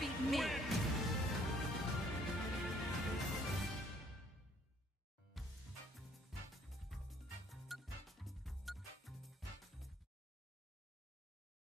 defeat me.